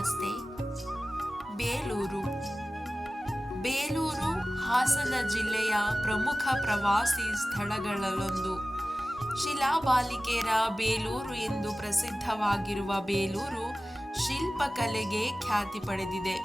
ನಮಸ್ತೆ. ಬೇಲೂರು. ಬೇಲೂರು ಹಾಸನ ಜಿಲ್ಲೆಯ ಪ್ರಮುಖ ಪ್ರವಾಸಿ ಸ್ಥಳಗಳಲ್ಲೊಂದು. ಶಿಲಾಬಾಲಿಕೆರ ಬೇಲೂರು ಎಂದು ಪ್ರಸಿದ್ಧವಾಗಿರುವ ಬೇಲೂರು ಶಿಲ್ಪಕಲೆಗೆ ಖ್ಯಾತಿ ಪಡೆದಿದೆ.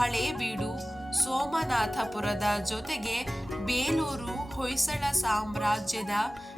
ಹಳೇಬೀಡು ಸೋಮನಾಥಪುರದ ಜೊತೆಗೆ ಬೇಲೂರು ಹೊಯ್ಸಳ ಸಾಮ್ರಾಜ್ಯದ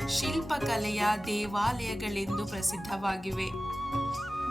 ಶಿಲ್ಪಕಲೆಯ ದೇವಾಲಯಗಳೆಂದು ಪ್ರಸಿದ್ಧವಾಗಿವೆ.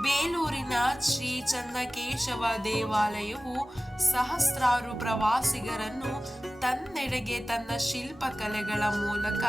ಬೇಲೂರಿನ ಶ್ರೀ ಚಂದ್ರಕೇಶವ ದೇವಾಲಯವು ಸಹಸ್ರಾರು ಪ್ರವಾಸಿಗರನ್ನು ತನ್ನೆಡೆಗೆ ತನ್ನ ಶಿಲ್ಪಕಲೆಗಳ ಮೂಲಕ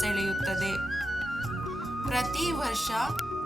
ಸೆಳೆಯುತ್ತದೆ. ಪ್ರತಿ ವರ್ಷ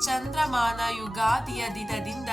ಚಂದ್ರಮಾನ ಯುಗಾದಿಯ ದಿನದಿಂದ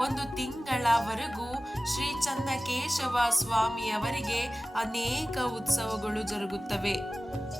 ಒಂದು ತಿಂಗಳವರೆಗೂ ಶ್ರೀ ಚನ್ನಕೇಶವ ಸ್ವಾಮಿಯವರಿಗೆ ಅನೇಕ ಉತ್ಸವಗಳು ಜರುಗುತ್ತವೆ.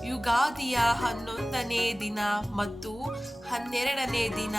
ಯುಗಾದಿಯ ಹನ್ನೊಂದನೇ ದಿನ ಮತ್ತು ಹನ್ನೆರಡನೇ ದಿನ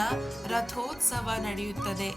ರಥೋತ್ಸವ ನಡೆಯುತ್ತದೆ.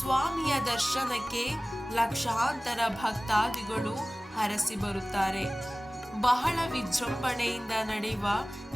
ಸ್ವಾಮಿಯ ದರ್ಶನಕ್ಕೆ ಲಕ್ಷಾಂತರ ಭಕ್ತಾದಿಗಳು ಹರಸಿ ಬರುತ್ತಾರೆ. ಬಹಳ ವಿಜೃಂಭಣೆಯಿಂದ ನಡೆಯುವ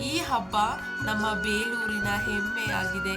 ಈ ಹಬ್ಬ ನಮ್ಮ ಬೇಲೂರಿನ ಹೆಮ್ಮೆಯಾಗಿದೆ.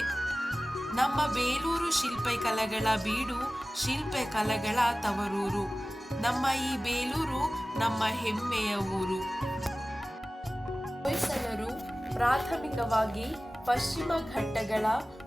ನಮ್ಮ ಬೇಲೂರು ಶಿಲ್ಪಕಲೆಗಳ ಬೀಡು ಶಿಲ್ಪಕಲೆಗಳ ತವರೂರು. ನಮ್ಮ ಈ ಬೇಲೂರು ನಮ್ಮ ಹೆಮ್ಮೆಯ ಊರು. ಹೊಯ್ಸಳರು ಪ್ರಾಥಮಿಕವಾಗಿ ಪಶ್ಚಿಮ ಘಟ್ಟಗಳ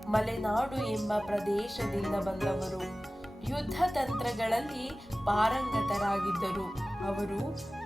ಮಲೆನಾಡು ಎಂಬ ಪ್ರದೇಶದಿಂದ ಬಂದವರು. ಯುದ್ಧ ತಂತ್ರಗಳಲ್ಲಿ ಪಾರಂಗತರಾಗಿದ್ದರು. ಅವರು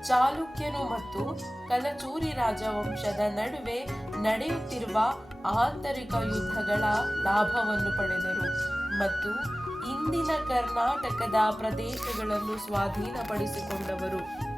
ಚಾಲುಕ್ಯರು ಮತ್ತು ಕಲಚೂರಿ ರಾಜವಂಶದ ನಡುವೆ ನಡೆಯುತ್ತಿರುವ ಆಂತರಿಕ ಯುದ್ಧಗಳ ಲಾಭವನ್ನು ಪಡೆದರು ಮತ್ತು ಇಂದಿನ ಕರ್ನಾಟಕದ ಪ್ರದೇಶಗಳನ್ನು ಸ್ವಾಧೀನಪಡಿಸಿಕೊಂಡವರು.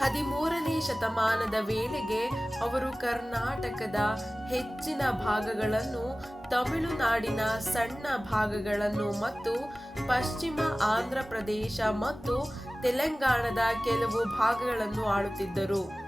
ಹದಿಮೂರನೇ ಶತಮಾನದ ವೇಳೆಗೆ ಅವರು ಕರ್ನಾಟಕದ ಹೆಚ್ಚಿನ ಭಾಗಗಳನ್ನು ತಮಿಳುನಾಡಿನ ಸಣ್ಣ ಭಾಗಗಳನ್ನು ಮತ್ತು ಪಶ್ಚಿಮ ಆಂಧ್ರ ಪ್ರದೇಶ ಮತ್ತು ತೆಲಂಗಾಣದ ಕೆಲವು ಭಾಗಗಳನ್ನು ಆಳುತ್ತಿದ್ದರು.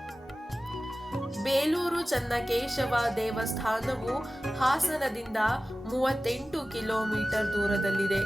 ಬೇಲೂರು ಚನ್ನಕೇಶವ ದೇವಸ್ಥಾನವು ಹಾಸನದಿಂದ ಮೂವತ್ತೆಂಟು ಕಿಲೋಮೀಟರ್ ದೂರದಲ್ಲಿದೆ.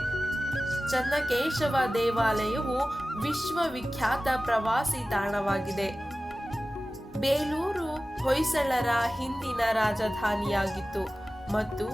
ಚನ್ನಕೇಶವ ದೇವಾಲಯವು ವಿಶ್ವವಿಖ್ಯಾತ ಪ್ರವಾಸಿ ತಾಣವಾಗಿದೆ. ಬೇಲೂರು ಹೊಯ್ಸಳರ ಹಿಂದಿನ ರಾಜಧಾನಿಯಾಗಿತ್ತು. ಮತ್ತು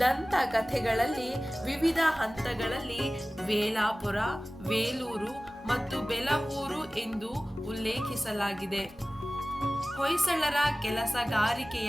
ದಂತ ಕಥೆಗಳಲ್ಲಿ ವಿವಿಧ ಹಂತಗಳಲ್ಲಿ ವೇಲಾಪುರ, ವೇಲೂರು ಮತ್ತು ಬೆಲವೂರು ಎಂದು ಉಲ್ಲೇಖಿಸಲಾಗಿದೆ. ಹೊಯ್ಸಳರ ಕೆಲಸಗಾರಿಕೆಯ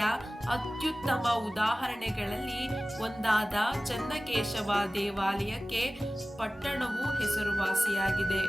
ಅತ್ಯುತ್ತಮ ಉದಾಹರಣೆಗಳಲ್ಲಿ ಒಂದಾದ ಚನ್ನಕೇಶವ ದೇವಾಲಯಕ್ಕೆ ಪಟ್ಟಣವು ಹೆಸರುವಾಸಿಯಾಗಿದೆ.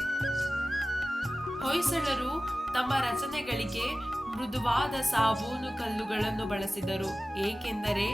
ಹೊಯ್ಸಳರು ತಮ್ಮ ರಚನೆಗಳಿಗೆ ಮೃದುವಾದ ಸಾಬೂನು ಕಲ್ಲುಗಳನ್ನು ಬಳಸಿದರು. ಏಕೆಂದರೆ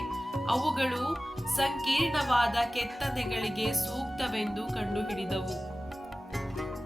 ಅವುಗಳು ಸಂಕೀರ್ಣವಾದ ಕೆತ್ತನೆಗಳಿಗೆ ಸೂಕ್ತವೆಂದು ಕಂಡುಹಿಡಿದವು.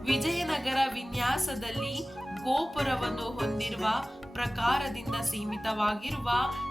ವಿಜಯನಗರ ವಿನ್ಯಾಸದಲ್ಲಿ ಗೋಪುರವನ್ನು ಹೊಂದಿರುವ ಪ್ರಕಾರದಿಂದ ಸೀಮಿತವಾಗಿರುವ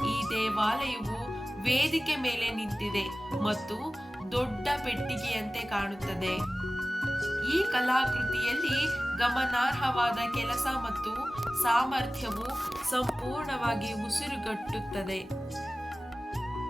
ಈ ದೇವಾಲಯವು ವೇದಿಕೆ ಮೇಲೆ ನಿಂತಿದೆ ಮತ್ತು ದೊಡ್ಡ ಪೆಟ್ಟಿಗೆಯಂತೆ ಕಾಣುತ್ತದೆ. ಈ ಕಲಾಕೃತಿಯಲ್ಲಿ ಗಮನಾರ್ಹವಾದ ಕೆಲಸ ಮತ್ತು ಸಾಮರ್ಥ್ಯವು ಸಂಪೂರ್ಣವಾಗಿ ಉಸಿರುಗಟ್ಟುತ್ತದೆ.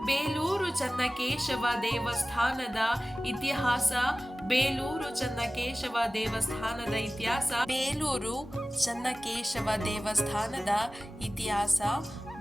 ಬೇಲೂರು ಚನ್ನಕೇಶವ ದೇವಸ್ಥಾನದ ಇತಿಹಾಸ, ಬೇಲೂರು ಚನ್ನಕೇಶವ ದೇವಸ್ಥಾನದ ಇತಿಹಾಸ, ಬೇಲೂರು ಚನ್ನಕೇಶವ ದೇವಸ್ಥಾನದ ಇತಿಹಾಸ,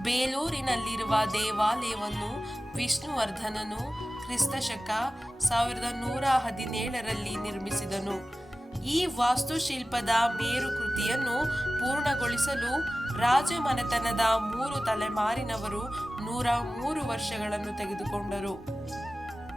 ಬೇಲೂರಿನಲ್ಲಿರುವ ದೇವಾಲಯವನ್ನು ವಿಷ್ಣುವರ್ಧನನು ಕ್ರಿಸ್ತಶಕ ಸಾವಿರದ ನೂರ ಹದಿನೇಳರಲ್ಲಿ ನಿರ್ಮಿಸಿದನು. ಈ ವಾಸ್ತುಶಿಲ್ಪದ ಮೇರುಕೃತಿಯನ್ನು ಪೂರ್ಣಗೊಳಿಸಲು ರಾಜಮನೆತನದ ಮೂರು ತಲೆಮಾರಿನವರು ನೂರ ಮೂರು ವರ್ಷಗಳನ್ನು ತೆಗೆದುಕೊಂಡರು.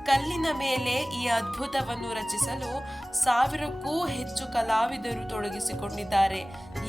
ಕಲ್ಲಿನ ಮೇಲೆ ಈ ಅದ್ಭುತವನ್ನು ರಚಿಸಲು ಸಾವಿರಕ್ಕೂ ಹೆಚ್ಚು ಕಲಾವಿದರು ತೊಡಗಿಸಿಕೊಂಡಿದ್ದಾರೆ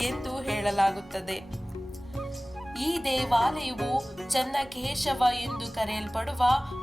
ಎಂದು ಹೇಳಲಾಗುತ್ತದೆ. ಈ ದೇವಾಲಯವು ಚನ್ನಕೇಶವ ಎಂದು ಕರೆಯಲ್ಪಡುವ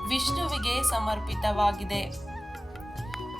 ವಿಷ್ಣುವಿಗೆ ಸಮರ್ಪಿತವಾಗಿದೆ.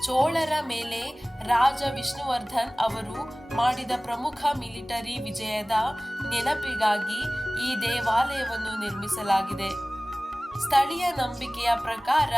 ಚೋಳರ ಮೇಲೆ ರಾಜ ವಿಷ್ಣುವರ್ಧನ್ ಅವರು ಮಾಡಿದ ಪ್ರಮುಖ ಮಿಲಿಟರಿ ವಿಜಯದ ನೆನಪಿಗಾಗಿ ಈ ದೇವಾಲಯವನ್ನು ನಿರ್ಮಿಸಲಾಗಿದೆ. ಸ್ಥಳೀಯ ನಂಬಿಕೆಯ ಪ್ರಕಾರ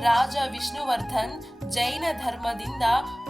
ರಾಜ ವಿಷ್ಣುವರ್ಧನ್ ಜೈನ ಧರ್ಮದಿಂದ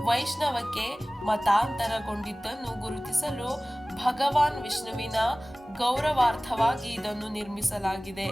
ವೈಷ್ಣವಕ್ಕೆ ಮತಾಂತರಗೊಂಡಿದ್ದನ್ನು ಗುರುತಿಸಲು ಭಗವಾನ್ ವಿಷ್ಣುವಿನ ಗೌರವಾರ್ಥವಾಗಿ ಇದನ್ನು ನಿರ್ಮಿಸಲಾಗಿದೆ.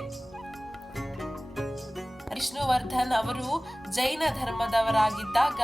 ವಿಷ್ಣುವರ್ಧನ್ ಅವರು ಜೈನ ಧರ್ಮದವರಾಗಿದ್ದಾಗ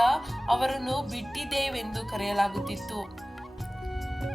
ಅವರನ್ನು ಬಿಟ್ಟಿದ್ದೇವೆಂದು ಕರೆಯಲಾಗುತ್ತಿತ್ತು.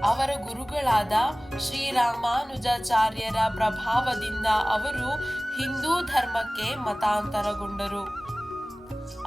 ಅವರ ಗುರುಗಳಾದ ಶ್ರೀರಾಮಾನುಜಾಚಾರ್ಯರ ಪ್ರಭಾವದಿಂದ ಅವರು ಹಿಂದೂ ಧರ್ಮಕ್ಕೆ ಮತಾಂತರಗೊಂಡರು.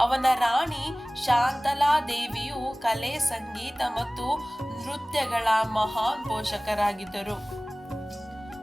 ಅವನ ರಾಣಿ ಶಾಂತಲಾ ದೇವಿಯು ಕಲೆ, ಸಂಗೀತ ಮತ್ತು ನೃತ್ಯಗಳ ಮಹಾನ್ ಪೋಷಕರಾಗಿದ್ದರು.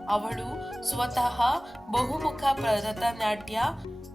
ಅವಳು ಸ್ವತಃ ಬಹುಮುಖ ಭರತನಾಟ್ಯ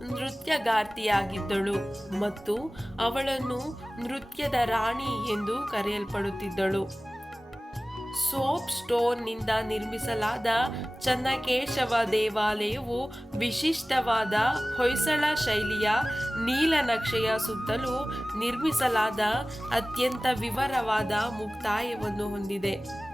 ನೃತ್ಯಗಾರ್ತಿಯಾಗಿದ್ದಳು ಮತ್ತು ಅವಳನ್ನು ನೃತ್ಯದ ರಾಣಿ ಎಂದು ಕರೆಯಲ್ಪಡುತ್ತಿದ್ದಳು. ಸೋಪ್ ಸ್ಟೋನ್ನಿಂದ ನಿರ್ಮಿಸಲಾದ ಚನ್ನಕೇಶವ ದೇವಾಲಯವು ವಿಶಿಷ್ಟವಾದ ಹೊಯ್ಸಳ ಶೈಲಿಯ ನೀಲನಕ್ಷೆಯ ಸುತ್ತಲೂ ನಿರ್ಮಿಸಲಾದ ಅತ್ಯಂತ ವಿವರವಾದ ಮುಕ್ತಾಯವನ್ನು ಹೊಂದಿದೆ.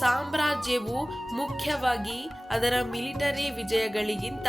ಸಾಮ್ರಾಜ್ಯವು ಮುಖ್ಯವಾಗಿ ಅದರ ಮಿಲಿಟರಿ ವಿಜಯಗಳಿಗಿಂತ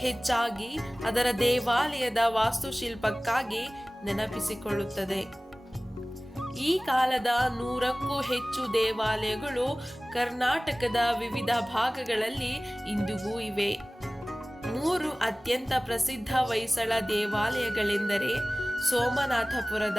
ಹೆಚ್ಚಾಗಿ ಅದರ ದೇವಾಲಯದ ವಾಸ್ತುಶಿಲ್ಪಕ್ಕಾಗಿ ನೆನಪಿಸಿಕೊಳ್ಳುತ್ತದೆ. ಈ ಕಾಲದ ನೂರಕ್ಕೂ ಹೆಚ್ಚು ದೇವಾಲಯಗಳು ಕರ್ನಾಟಕದ ವಿವಿಧ ಭಾಗಗಳಲ್ಲಿ ಇಂದಿಗೂ ಇವೆ. ಮೂರು ಅತ್ಯಂತ ಪ್ರಸಿದ್ಧ ಹೊಯ್ಸಳ ದೇವಾಲಯಗಳೆಂದರೆ ಸೋಮನಾಥಪುರದ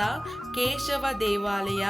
ಕೇಶವ ದೇವಾಲಯ,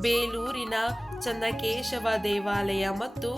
ಬೇಲೂರಿನ ಚನ್ನಕೇಶವ ದೇವಾಲಯ ಮತ್ತು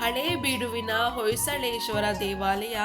ಹಳೇಬೀಡುವಿನ ಹೊಯ್ಸಳೇಶ್ವರ ದೇವಾಲಯ,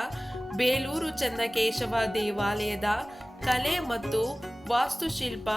ಬೇಲೂರು ಚನ್ನಕೇಶವ ದೇವಾಲಯದ ಕಲೆ ಮತ್ತು ವಾಸ್ತುಶಿಲ್ಪ,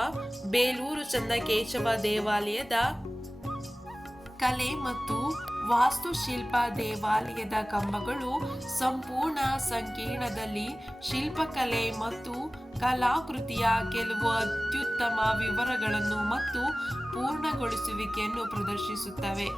ಬೇಲೂರು ಚಂದಕೇಶವ ದೇವಾಲಯದ ಕಲೆ ಮತ್ತು ವಾಸ್ತುಶಿಲ್ಪ ದೇವಾಲಯದ ಕಂಬಗಳು ಸಂಪೂರ್ಣ ಸಂಕೀರ್ಣದಲ್ಲಿ ಶಿಲ್ಪಕಲೆ ಮತ್ತು ಕಲಾಕೃತಿಯ ಕೆಲವು ಅತ್ಯುತ್ತಮ ವಿವರಗಳನ್ನು ಮತ್ತು ಪೂರ್ಣಗೊಳಿಸುವಿಕೆಯನ್ನು ಪ್ರದರ್ಶಿಸುತ್ತವೆ.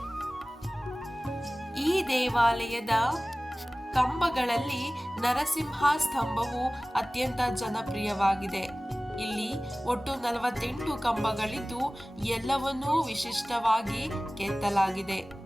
ಈ ದೇವಾಲಯದ ಕಂಬಗಳಲ್ಲಿ ನರಸಿಂಹ ಸ್ತಂಭವು ಅತ್ಯಂತ ಜನಪ್ರಿಯವಾಗಿದೆ. ಇಲ್ಲಿ ಒಟ್ಟು ನಲವತ್ತೆಂಟು ಕಂಬಗಳಿದ್ದು ಎಲ್ಲವನ್ನೂ ವಿಶಿಷ್ಟವಾಗಿ ಕೆತ್ತಲಾಗಿದೆ.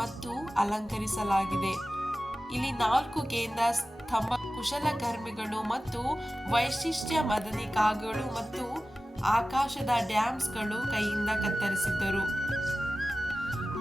ಮತ್ತು ಅಲಂಕರಿಸಲಾಗಿದೆ. ಇಲ್ಲಿ ನಾಲ್ಕು ಕೇಂದ್ರ ಸ್ತಂಭ ಕುಶಲಕರ್ಮಿಗಳು ಮತ್ತು ವೈಶಿಷ್ಟ್ಯ ಮದನಿ ಕಾಗಳು ಮತ್ತು ಆಕಾಶದ ಡ್ಯಾಮ್ಸ್ಗಳು ಕೈಯಿಂದ ಕತ್ತರಿಸಿದ್ದರು.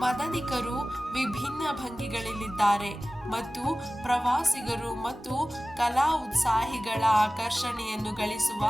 ಮದನಿಕರು ವಿಭಿನ್ನ ಭಂಗಿಗಳಲ್ಲಿದ್ದಾರೆ ಮತ್ತು ಪ್ರವಾಸಿಗರು ಮತ್ತು ಕಲಾ ಉತ್ಸಾಹಿಗಳ ಆಕರ್ಷಣೆಯನ್ನು ಗಳಿಸುವ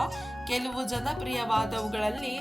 ಕೆಲವು ಜನಪ್ರಿಯವಾದವುಗಳಲ್ಲಿ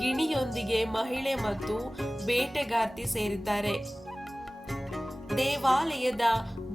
ಗಿಣಿಯೊಂದಿಗೆ ಮಹಿಳೆ ಮತ್ತು ಬೇಟೆಗಾರ್ತಿ ಸೇರಿದ್ದಾರೆ. ದೇವಾಲಯದ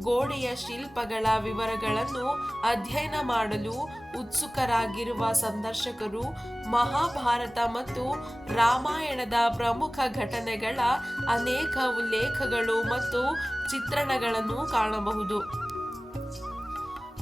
ಗೋಡೆಯ ಶಿಲ್ಪಗಳ ವಿವರಗಳನ್ನು ಅಧ್ಯಯನ ಮಾಡಲು ಉತ್ಸುಕರಾಗಿರುವ ಸಂದರ್ಶಕರು, ಮಹಾಭಾರತ ಮತ್ತು ರಾಮಾಯಣದ ಪ್ರಮುಖ ಘಟನೆಗಳ ಅನೇಕ ಉಲ್ಲೇಖಗಳು ಮತ್ತು ಚಿತ್ರಣಗಳನ್ನು ಕಾಣಬಹುದು.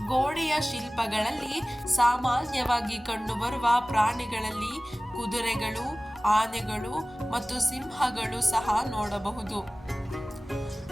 ಗೋಡೆಯ ಶಿಲ್ಪಗಳಲ್ಲಿ ಸಾಮಾನ್ಯವಾಗಿ ಕಂಡುಬರುವ ಪ್ರಾಣಿಗಳಲ್ಲಿ ಕುದುರೆಗಳು, ಆನೆಗಳು ಮತ್ತು ಸಿಂಹಗಳು ಸಹ ನೋಡಬಹುದು.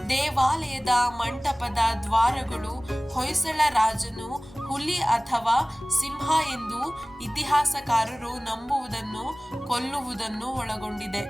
ದೇವಾಲಯದ ಮಂಟಪದ ದ್ವಾರಗಳು ಹೊಯ್ಸಳ ರಾಜನು ಹುಲಿ ಅಥವಾ ಸಿಂಹ ಎಂದು ಇತಿಹಾಸಕಾರರು ನಂಬುವುದನ್ನು ಕೊಲ್ಲುವುದನ್ನು ಒಳಗೊಂಡಿದೆ.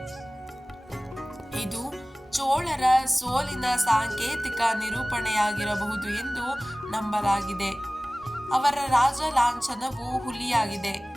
ಇದು ಚೋಳರ ಸೋಲಿನ ಸಾಂಕೇತಿಕ ನಿರೂಪಣೆಯಾಗಿರಬಹುದು ಎಂದು ನಂಬಲಾಗಿದೆ. ಅವರ ರಾಜ ಲಾಂಛನವು ಹುಲಿಯಾಗಿದೆ.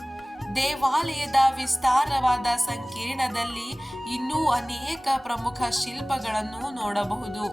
ದೇವಾಲಯದ ವಿಸ್ತಾರವಾದ ಸಂಕೀರ್ಣದಲ್ಲಿ ಇನ್ನೂ ಅನೇಕ ಪ್ರಮುಖ ಶಿಲ್ಪಗಳನ್ನು ನೋಡಬಹುದು.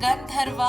ಗಂಧರ್ವ,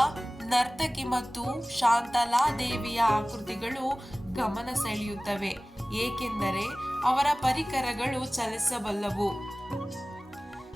ನರ್ತಕಿ ಮತ್ತು ಶಾಂತಲಾ ದೇವಿಯ ಆಕೃತಿಗಳು ಗಮನ ಸೆಳೆಯುತ್ತವೆ, ಏಕೆಂದರೆ ಅವರ ಪರಿಕರಗಳು ಚಲಿಸಬಲ್ಲವು.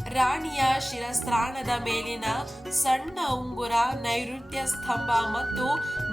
ರಾಣಿಯ ಶಿರಸ್ತ್ರಾಣದ ಮೇಲಿನ ಸಣ್ಣ ಉಂಗುರ ನೈಋತ್ಯ ಸ್ತಂಭ ಮತ್ತು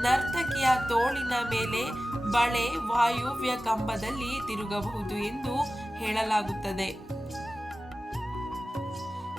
ನರ್ತಕಿಯ ತೋಳಿನ ಮೇಲೆ ಬಳೆ ವಾಯುವ್ಯ ಕಂಬದಲ್ಲಿ ತಿರುಗಬಹುದು ಎಂದು ಹೇಳಲಾಗುತ್ತದೆ.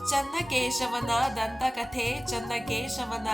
ಚನ್ನಕೇಶವನ ದಂತಕಥೆ ಚನ್ನಕೇಶವನ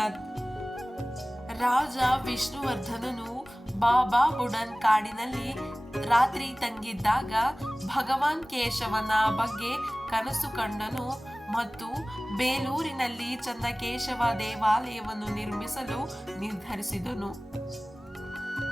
ರಾಜ ವಿಷ್ಣುವರ್ಧನನು ಬಾಬಾ ಬುಡನ್ ಕಾಡಿನಲ್ಲಿ ರಾತ್ರಿ ತಂಗಿದ್ದಾಗ ಭಗವಾನ್ ಕೇಶವನ ಬಗ್ಗೆ ಕನಸು ಕಂಡನು ಮತ್ತು ಬೇಲೂರಿನಲ್ಲಿ ಚನ್ನಕೇಶವ ದೇವಾಲಯವನ್ನು ನಿರ್ಮಿಸಲು ನಿರ್ಧರಿಸಿದನು.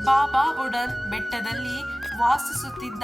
ಬಾಬಾ ಬುಡನ್ ಬೆಟ್ಟದಲ್ಲಿ ವಾಸಿಸುತ್ತಿದ್ದ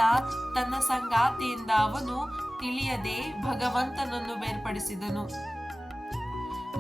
ತನ್ನ ಸಂಗಾತಿಯಿಂದ ಅವನು ತಿಳಿಯದೆ ಭಗವಂತನನ್ನು ಬೇರ್ಪಡಿಸಿದನು.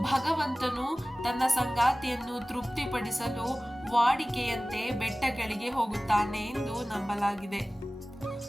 ಭಗವಂತನು ತನ್ನ ಸಂಗಾತಿಯನ್ನು ತೃಪ್ತಿಪಡಿಸಲು ವಾಡಿಕೆಯಂತೆ ಬೆಟ್ಟಗಳಿಗೆ ಹೋಗುತ್ತಾನೆ ಎಂದು ನಂಬಲಾಗಿದೆ.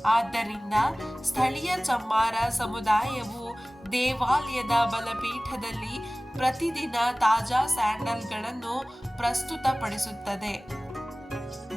ಆದ್ದರಿಂದ ಸ್ಥಳೀಯ ಚಮ್ಮಾರ ಸಮುದಾಯವು ದೇವಾಲಯದ ಬಲಪೀಠದಲ್ಲಿ ಪ್ರತಿದಿನ ತಾಜಾ ಸ್ಯಾಂಡಲ್ಗಳನ್ನು ಪ್ರಸ್ತುತಪಡಿಸುತ್ತದೆ.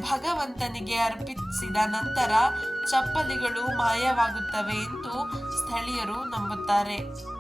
ಭಗವಂತನಿಗೆ ಅರ್ಪಿಸಿದ ನಂತರ ಚಪ್ಪಲಿಗಳು ಮಾಯವಾಗುತ್ತವೆ ಎಂದು ಸ್ಥಳೀಯರು ನಂಬುತ್ತಾರೆ.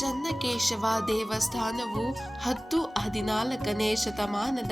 ಚನ್ನಕೇಶವ ದೇವಸ್ಥಾನವು ಹತ್ತು ಹದಿನಾಲ್ಕನೇ ಶತಮಾನದ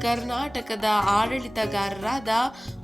ಕರ್ನಾಟಕದ ಆಡಳಿತಗಾರರಾದ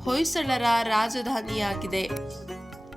ಹೊಯ್ಸಳರ ರಾಜಧಾನಿಯಾಗಿದೆ.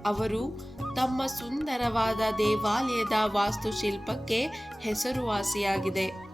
ಅವರು ತಮ್ಮ ಸುಂದರವಾದ ದೇವಾಲಯದ ವಾಸ್ತುಶಿಲ್ಪಕ್ಕೆ ಹೆಸರುವಾಸಿಯಾಗಿದೆ.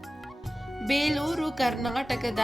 ಬೇಲೂರು, ಕರ್ನಾಟಕದ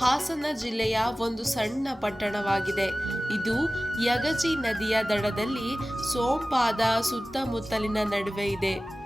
ಹಾಸನ ಜಿಲ್ಲೆಯ ಒಂದು ಸಣ್ಣ ಪಟ್ಟಣವಾಗಿದೆ. ಇದು ಯಗಜಿ ನದಿಯ ದಡದಲ್ಲಿ ಸೋಂಪಾದ ಸುತ್ತಮುತ್ತಲಿನ ನಡುವೆ ಇದೆ.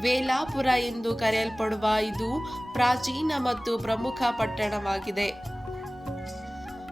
ವೇಲಾಪುರ ಎಂದು ಕರೆಯಲ್ಪಡುವ ಇದು ಪ್ರಾಚೀನ ಮತ್ತು ಪ್ರಮುಖ ಪಟ್ಟಣವಾಗಿದೆ.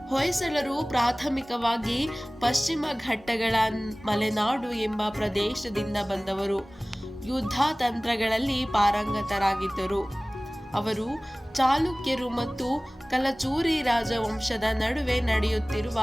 ಹೊಯ್ಸಳರು ಪ್ರಾಥಮಿಕವಾಗಿ ಪಶ್ಚಿಮ ಘಟ್ಟಗಳ ಮಲೆನಾಡು ಎಂಬ ಪ್ರದೇಶದಿಂದ ಬಂದವರು. ಯುದ್ಧ ತಂತ್ರಗಳಲ್ಲಿ ಪಾರಂಗತರಾಗಿದ್ದರು. ಅವರು ಚಾಲುಕ್ಯರು ಮತ್ತು ಕಲಚೂರಿ ರಾಜವಂಶದ ನಡುವೆ ನಡೆಯುತ್ತಿರುವ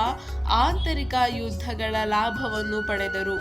ಆಂತರಿಕ ಯುದ್ಧಗಳ ಲಾಭವನ್ನು ಪಡೆದರು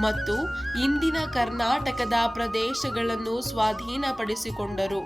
ಮತ್ತು ಇಂದಿನ ಕರ್ನಾಟಕದ ಪ್ರದೇಶಗಳನ್ನು ಸ್ವಾಧೀನಪಡಿಸಿಕೊಂಡರು.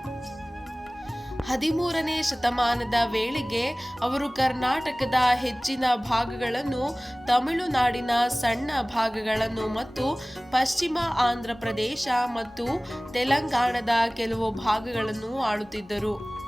ಹದಿಮೂರನೇ ಶತಮಾನದ ವೇಳೆಗೆ ಅವರು ಕರ್ನಾಟಕದ ಹೆಚ್ಚಿನ ಭಾಗಗಳನ್ನು, ತಮಿಳುನಾಡಿನ ಸಣ್ಣ ಭಾಗಗಳನ್ನು ಮತ್ತು ಪಶ್ಚಿಮ ಆಂಧ್ರ ಪ್ರದೇಶ ಮತ್ತು ತೆಲಂಗಾಣದ ಕೆಲವು ಭಾಗಗಳನ್ನು ಆಳುತ್ತಿದ್ದರು.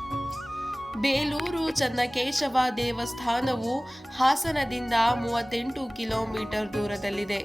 ಬೇಲೂರು ಚನ್ನಕೇಶವ ದೇವಸ್ಥಾನವು ಹಾಸನದಿಂದ ಮೂವತ್ತೆಂಟು ಕಿಲೋಮೀಟರ್ ದೂರದಲ್ಲಿದೆ.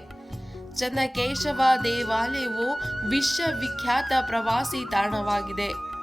ಚನ್ನಕೇಶವ ದೇವಾಲಯವು ವಿಶ್ವವಿಖ್ಯಾತ ಪ್ರವಾಸಿ ತಾಣವಾಗಿದೆ.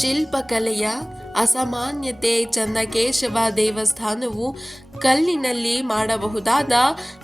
ಶಿಲ್ಪಕಲೆಯ ಅಸಾಮಾನ್ಯತೆ ಚನ್ನಕೇಶವ ದೇವಸ್ಥಾನವು ಕಲ್ಲಿನಲ್ಲಿ ಮಾಡಬಹುದಾದ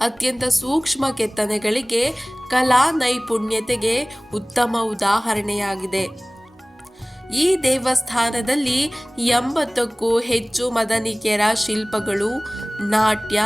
ಅತ್ಯಂತ ಸೂಕ್ಷ್ಮ ಕೆತ್ತನೆಗಳಿಗೆ ಕಲಾ ನೈಪುಣ್ಯತೆಗೆ ಉತ್ತಮ ಉದಾಹರಣೆಯಾಗಿದೆ. ಈ ದೇವಸ್ಥಾನದಲ್ಲಿ ಎಂಬತ್ತಕ್ಕೂ ಹೆಚ್ಚು ಮದನಿಕೆರ ಶಿಲ್ಪಗಳು, ನಾಟ್ಯ,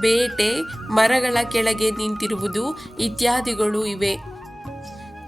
ಬೇಟೆ, ಮರಗಳ ಕೆಳಗೆ ನಿಂತಿರುವುದು ಇತ್ಯಾದಿಗಳು ಇವೆ.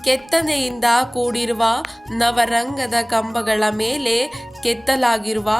ಕೆತ್ತನೆಯಿಂದ ಕೂಡಿರುವ ನವರಂಗದ ಕಂಬಗಳ ಮೇಲೆ ಕೆತ್ತಲಾಗಿರುವ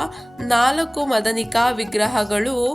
ನಾಲ್ಕು ಮದನಿಕಾ ವಿಗ್ರಹಗಳು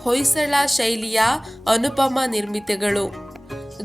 ಹೊಯ್ಸಳ ಶೈಲಿಯ ಅನುಪಮ ನಿರ್ಮಿತಿಗಳು.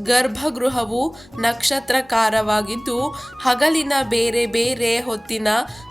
ಗರ್ಭಗೃಹವು ನಕ್ಷತ್ರಕಾರವಾಗಿದ್ದು, ಹಗಲಿನ ಬೇರೆ ಬೇರೆ ಹೊತ್ತಿನ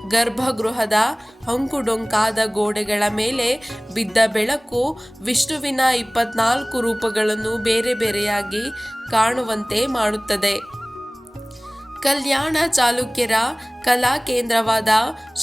ಗರ್ಭಗೃಹದ ಅಂಕುಡೊಂಕಾದ ಗೋಡೆಗಳ ಮೇಲೆ ಬಿದ್ದ ಬೆಳಕು ವಿಷ್ಣುವಿನ ಇಪ್ಪತ್ನಾಲ್ಕು ರೂಪಗಳನ್ನು ಬೇರೆ ಬೇರೆಯಾಗಿ ಕಾಣುವಂತೆ ಮಾಡುತ್ತದೆ. ಕಲ್ಯಾಣ ಚಾಲುಕ್ಯರ ಕಲಾ ಕೇಂದ್ರವಾದ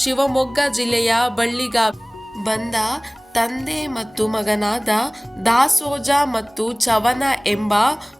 ಶಿವಮೊಗ್ಗ ಜಿಲ್ಲೆಯ ಬಳ್ಳಿಗ ಬಂದ ತಂದೆ ಮತ್ತು ಮಗನಾದ ದಾಸೋಜ ಮತ್ತು ಚವನ ಎಂಬ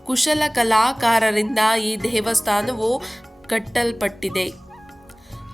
ಕುಶಲ ಕಲಾಕಾರರಿಂದ ಈ ದೇವಸ್ಥಾನವು ಕಟ್ಟಲ್ಪಟ್ಟಿದೆ.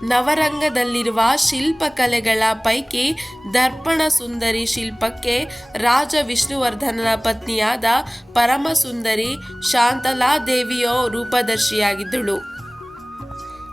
ನವರಂಗದಲ್ಲಿರುವ ಶಿಲ್ಪಕಲೆಗಳ ಪೈಕಿ ದರ್ಪಣ ಸುಂದರಿ ಶಿಲ್ಪಕ್ಕೆ ರಾಜ ವಿಷ್ಣುವರ್ಧನನ ಪತ್ನಿಯಾದ ಪರಮಸುಂದರಿ ಶಾಂತಲಾದೇವಿಯೋ ರೂಪದರ್ಶಿಯಾಗಿದ್ದಳು.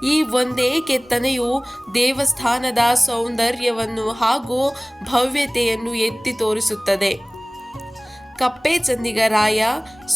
ಈ ಒಂದೇ ಕೆತ್ತನೆಯು ದೇವಸ್ಥಾನದ ಸೌಂದರ್ಯವನ್ನು ಹಾಗೂ ಭವ್ಯತೆಯನ್ನು ಎತ್ತಿ ತೋರಿಸುತ್ತದೆ. ಕಪ್ಪೆ ಚಂದಿಗರಾಯ,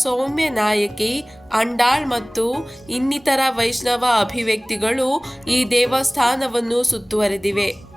ಸೌಮ್ಯ ನಾಯಕಿ, ಅಂಡಾಳ್ ಮತ್ತು ಇನ್ನಿತರ ವೈಷ್ಣವ ಅಭಿವ್ಯಕ್ತಿಗಳು ಈ ದೇವಸ್ಥಾನವನ್ನು ಸುತ್ತುವರೆದಿವೆ.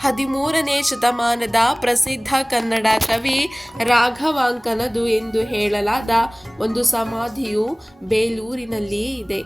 ಹದಿಮೂರನೇ ಶತಮಾನದ ಪ್ರಸಿದ್ಧ ಕನ್ನಡ ಕವಿ ರಾಘವಾಂಕನದು ಎಂದು ಹೇಳಲಾದ ಒಂದು ಸಮಾಧಿಯು ಬೇಲೂರಿನಲ್ಲಿ ಇದೆ.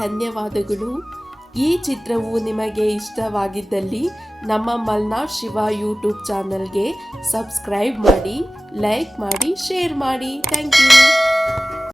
ಧನ್ಯವಾದಗಳು. ಈ ಚಿತ್ರವು ನಿಮಗೆ ಇಷ್ಟವಾಗಿದ್ದಲ್ಲಿ ನಮ್ಮ ಮಲ್ನಾಡ್ ಶಿವ ಯೂಟ್ಯೂಬ್ ಚಾನಲ್ಗೆ ಸಬ್ಸ್ಕ್ರೈಬ್ ಮಾಡಿ, ಲೈಕ್ ಮಾಡಿ, ಶೇರ್ ಮಾಡಿ. Thank you.